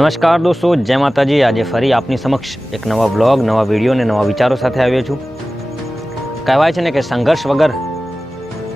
નમસ્કાર દોસ્તો, જય માતાજી. આજે ફરી આપની સમક્ષ એક નવા બ્લોગ નવા વીડિયો અને નવા વિચારો સાથે આવ્યો છું. કહેવાય છે ને કે સંઘર્ષ વગર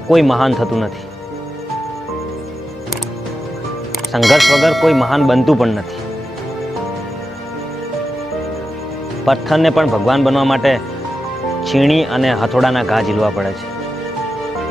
કોઈ મહાન થતું નથી. સંઘર્ષ વગર કોઈ મહાન બનતું પણ નથી. પથ્થરને પણ ભગવાન બનવા માટે છીણી અને હથોડાના ઘા ઝીલવા પડે છે.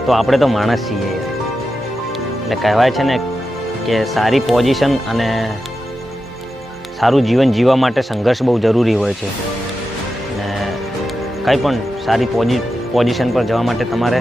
તો આપણે તો માણસ છીએ. એટલે કહેવાય છે ને કે સારી પોઝિશન અને સારું જીવન જીવવા માટે સંઘર્ષ બહુ જરૂરી હોય છે. અને કંઈ પણ સારી પોઝિ, પોઝિશન પર જવા માટે તમારે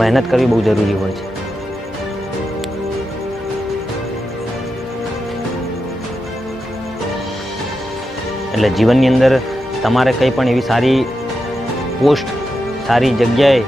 મહેનત કરવી બહુ જરૂરી હોય છે. એટલે જીવનની અંદર તમારે કંઈ પણ એવી સારી પોસ્ટ, સારી જગ્યાએ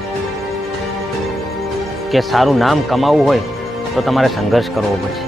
કે સારું નામ કમાવવું હોય તો તમારે સંઘર્ષ કરવો પડશે.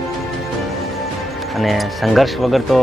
અને સંઘર્ષ વગર તો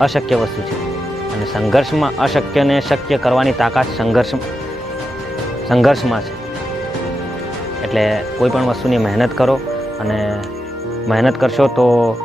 અશક્ય વસ્તુ છે. અને સંઘર્ષમાં અશક્યને શક્ય કરવાની તાકાત સંઘર્ષ સંઘર્ષમાં છે. એટલે કોઈ પણ વસ્તુની મહેનત કરો અને મહેનત કરશો તો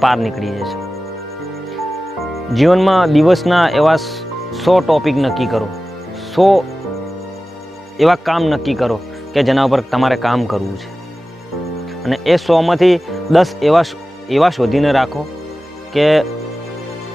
પાર નીકળી જશે. જીવનમાં દિવસના એવા સો ટોપિક નક્કી કરો. સો એવા કામ નક્કી કરો કે જેના ઉપર તમારે કામ કરવું છે. અને એ સોમાંથી દસ એવા એવા શોધીને રાખો કે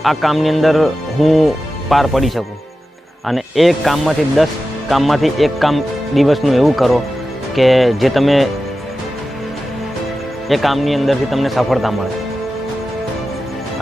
આ કામની અંદર હું પાર પડી શકું. અને એક કામમાંથી દસ કામમાંથી એક કામ દિવસનું એવું કરો કે જે તમે એ કામની અંદરથી તમને સફળતા મળે.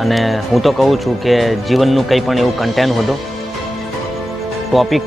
અને હું તો કહું છું કે જીવનનું કંઈ પણ એવું કન્ટેન્ટ હોદો ટોપિક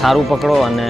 સારું પકડો અને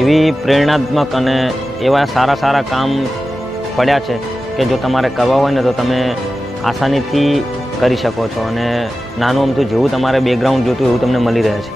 એવી પ્રેરણાત્મક અને એવા સારા સારા કામ પડ્યા છે કે જો તમારે કરવા હોય ને તો તમે આસાનીથી કરી શકો છો અને નાનું અમથું જેવું તમારે બેકગ્રાઉન્ડ જોતું એવું તમને મળી રહે છે.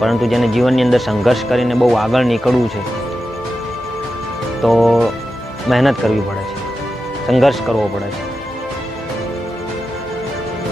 પરંતુ જેને જીવનની અંદર સંઘર્ષ કરીને બહુ આગળ નીકળવું છે, તો મહેનત કરવી પડે છે. સંઘર્ષ કરવો પડે છે.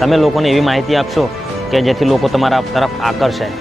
તમે લોકોને એવી માહિતી આપશો કે જેથી લોકો તમારા તરફ આકર્ષાય,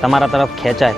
તમારા તરફ ખેંચાય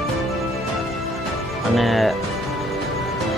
અને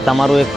તમારું એક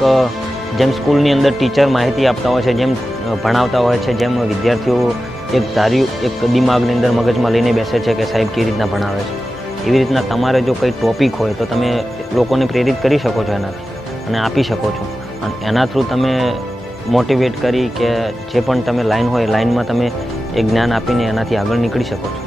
જેમ સ્કૂલની અંદર ટીચર માહિતી આપતા હોય છે, જેમ ભણાવતા હોય છે, જેમ વિદ્યાર્થીઓ એક ધાર્યું, એક દિમાગની અંદર મગજમાં લઈને બેસે છે કે સાહેબ કેવી રીતના ભણાવે છે. એવી રીતના તમારે જો કંઈ ટોપિક હોય તો તમે લોકોને પ્રેરિત કરી શકો છો એનાથી અને આપી શકો છો. અને એના થ્રુ તમે મોટિવેટ કરી કે જે પણ તમે લાઈન હોય લાઈનમાં તમે એ જ્ઞાન આપીને એનાથી આગળ નીકળી શકો છો.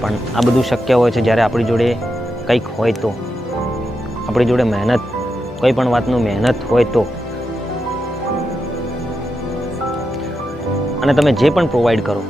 પણ આ બધું શક્ય હોય છે જ્યારે આપણી જોડે કંઈક હોય તો. આપણી જોડે મહેનત કોઈ પણ વાતનું મહેનત હોય તો. અને તમે જે પણ પ્રોવાઈડ કરો.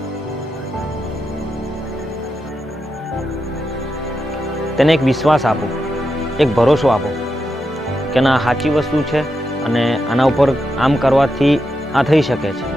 તેને એક વિશ્વાસ આપો, એક ભરોસો આપો કે ના સાચી વસ્તુ છે અને આના ઉપર આમ કરવાથી આ થઈ શકે છે.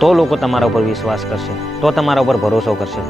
તો લોકો તમારા ઉપર વિશ્વાસ કરશે, તો તમારા ઉપર ભરોસો કરશે.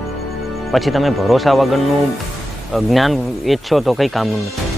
પછી તમે ભરોસા વગરનું જ્ઞાન વેચશો તો કંઈ કામનું નથી.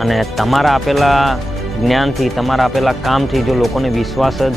અને તમારા આપેલા જ્ઞાનથી, તમારા આપેલા કામથી જો લોકોને વિશ્વાસ જ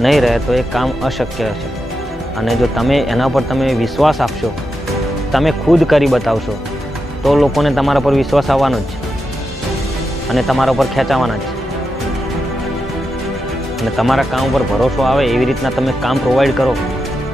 નહીં રહે, તો એ કામ અશક્ય છે. અને જો તમે એના પર તમે વિશ્વાસ આપશો, તમે ખુદ કરી બતાવશો, તો લોકોને તમારા પર વિશ્વાસ આવવાનો જ છે. અને તમારા ઉપર ખેંચાવાના જ છે. અને તમારા કામ ઉપર ભરોસો આવે એવી રીતના તમે કામ પ્રોવાઈડ કરો.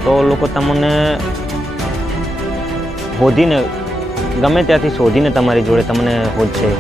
તો લોકો તમને શોધીને ગમે ત્યાંથી શોધીને તમારી જોડે તમને છે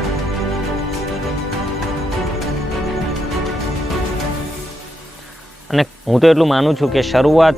અને હું તો એટલું માનું છું કે શરૂઆત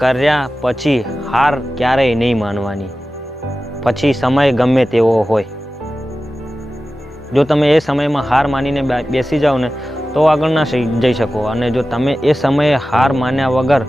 કર્યા પછી હાર ક્યારેય નહીં માનવાની. પછી સમય ગમે તેવો હોય. જો તમે એ સમયમાં હાર માનીને બેસી જાઓ ને, તો આગળ ના જઈ શકો. અને જો તમે એ સમયે હાર માન્યા વગર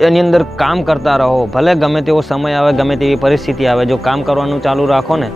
એની અંદર કામ કરતા રહો. ભલે ગમે તેવો સમય આવે, ગમે તેવી પરિસ્થિતિ આવે, જો કામ કરવાનું ચાલુ રાખો ને,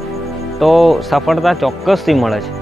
તો સફળતા ચોક્કસથી મળે છે.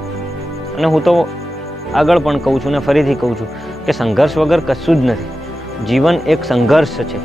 અને હું તો આગળ પણ કહું છું ને, ફરીથી કહું છું કે સંઘર્ષ વગર કશું જ નથી. જીવન એક સંઘર્ષ છે.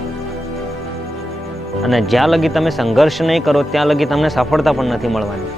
અને જ્યાં લગી તમે સંઘર્ષ નહીં કરો, ત્યાં લગી તમને સફળતા પણ નથી મળવાની.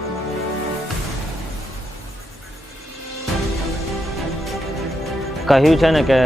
કહ્યું છે ને કે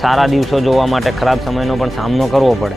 સારા દિવસો જોવા માટે ખરાબ સમયનો પણ સામનો કરવો પડે.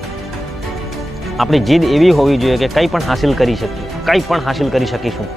આપણી જીદ એવી હોવી જોઈએ કે કંઈ પણ હાસિલ કરી શકીએ, કંઈ પણ હાસિલ કરી શકીશું.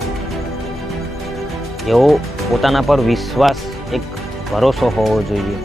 એવો પોતાના પર વિશ્વાસ એક ભરોસો હોવો જોઈએ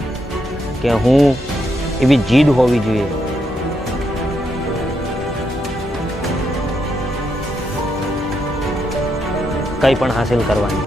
કે હું એવી જીદ હોવી જોઈએ. કંઈ પણ હાસિલ કરવાની.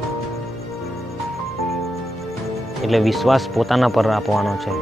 એટલે વિશ્વાસ પોતાના પર આપવાનો છે.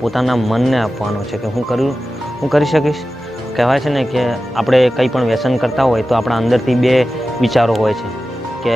પોતાના મનને આપવાનો છે કે હું કરું હું કરી શકીશ? કહેવાય છે ને કે આપણે કંઈ પણ વ્યસન કરતા હોય તો આપણા અંદરથી બે વિચારો હોય છે કે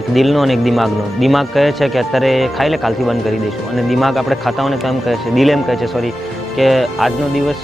એક દિલનો અને એક દિમાગનો. દિમાગ કહે છે કે અત્યારે ખાઈ લે, કાલથી બંધ કરી દઈશું. અને દિમાગ આપણે ખાતા હોય તો એમ કહે છે, દિલ એમ કહે છે સોરી કે આજનો દિવસ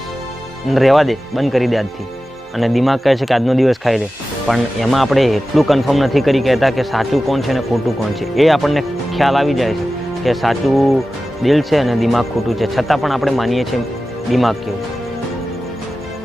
રહેવા દે, બંધ કરી દે આજથી. અને દિમાગ કહે છે કે આજનો દિવસ ખાઈ લે. પણ એમાં આપણે એટલું કન્ફર્મ નથી કરી કહેતા કે સાચું કોણ છે ને ખોટું કોણ છે. એ આપણને ખ્યાલ આવી જાય છે કે સાચું દિલ છે અને દિમાગ ખોટું છે. છતાં પણ આપણે માનીએ છીએ દિમાગ કેવું.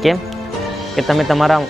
કેમ? કે તમે તમારા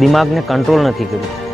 દિમાગને કંટ્રોલ નથી કર્યું.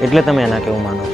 એટલે તમે એના કેવું માનો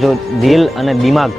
જો દિલ અને દિમાગ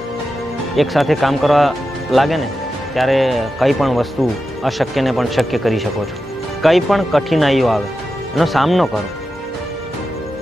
એકસાથે કામ કરવા લાગે ને, ત્યારે કંઈ પણ વસ્તુ અશક્યને પણ શક્ય કરી શકો છો. કંઈ પણ કઠિનાઈઓ આવે, એનો સામનો કરો.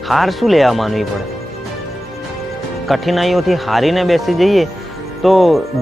હાર શું લેવા માનવી પડે? કઠિનાઈઓથી હારીને બેસી જઈએ, તો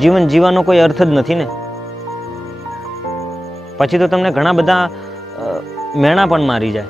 જીવન જીવવાનો કોઈ અર્થ જ નથી ને? પછી તો તમને ઘણા બધા મેણા પણ મારી જાય.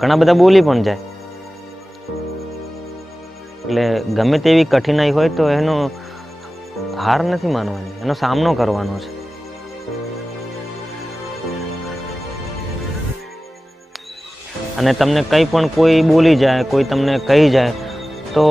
ઘણા બધા બોલી પણ જાય. એટલે ગમે તેવી કઠિનાઈ હોય તો એનો હાર નથી માનવાની, એનો સામનો કરવાનો છે. અને તમને કંઈ પણ કોઈ બોલી જાય, કોઈ તમને કહી જાય, તો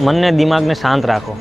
મનને, દિમાગને શાંત રાખો.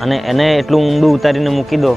અને એને એટલું ઊંડું ઉતારીને મૂકી દો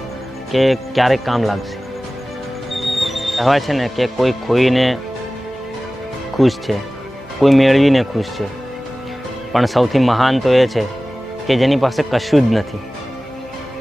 કે ક્યારેક કામ લાગશે. કહેવાય છે ને કે કોઈ ખોઈને ખુશ છે, કોઈ મેળવીને ખુશ છે. પણ સૌથી મહાન તો એ છે કે જેની પાસે કશું જ નથી,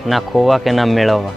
ના ખોવા કે ના મેળવવા.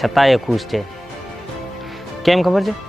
છતાં એ ખુશ છે. કેમ ખબર છે?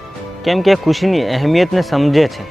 કેમ કે ખુશીની અહેમિયતને સમજે છે.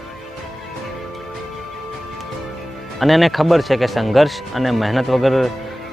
અને એને ખબર છે કે સંઘર્ષ અને મહેનત વગર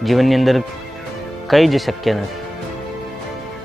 જીવનની અંદર કંઈ જ શક્ય નથી.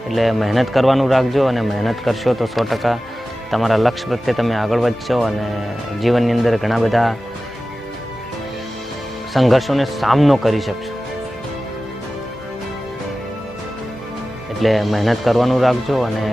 એટલે મહેનત કરવાનું રાખજો અને મહેનત કરશો તો સો ટકા તમારા લક્ષ્ય પ્રત્યે તમે આગળ વધશો અને જીવનની અંદર ઘણા બધા સંઘર્ષોને સામનો કરી શકશો. એટલે મહેનત કરવાનું રાખજો અને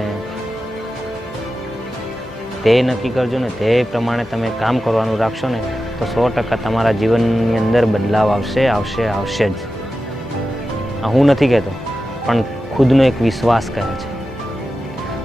તે નક્કી કરજો ને તે પ્રમાણે તમે કામ કરવાનું રાખશો ને, તો સો ટકા તમારા જીવનની અંદર બદલાવ આવશે આવશે આવશે જ. હું નથી કહેતો, પણ ખુદનો એક વિશ્વાસ કહે છે.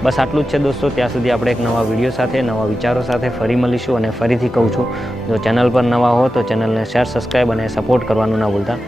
બસ આટલું જ છે દોસ્તો, ત્યાં સુધી આપણે એક નવા વીડિયો સાથે, નવા વિચારો સાથે ફરી મળીશું અને ફરીથી કહું છું, જો ચેનલ પર નવા હો તો ચેનલને શેર સબસ્ક્રાઈબ અને સપોર્ટ કરવાનું ના ભૂલતા.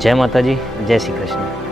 જય માતાજી, જય શ્રી કૃષ્ણ.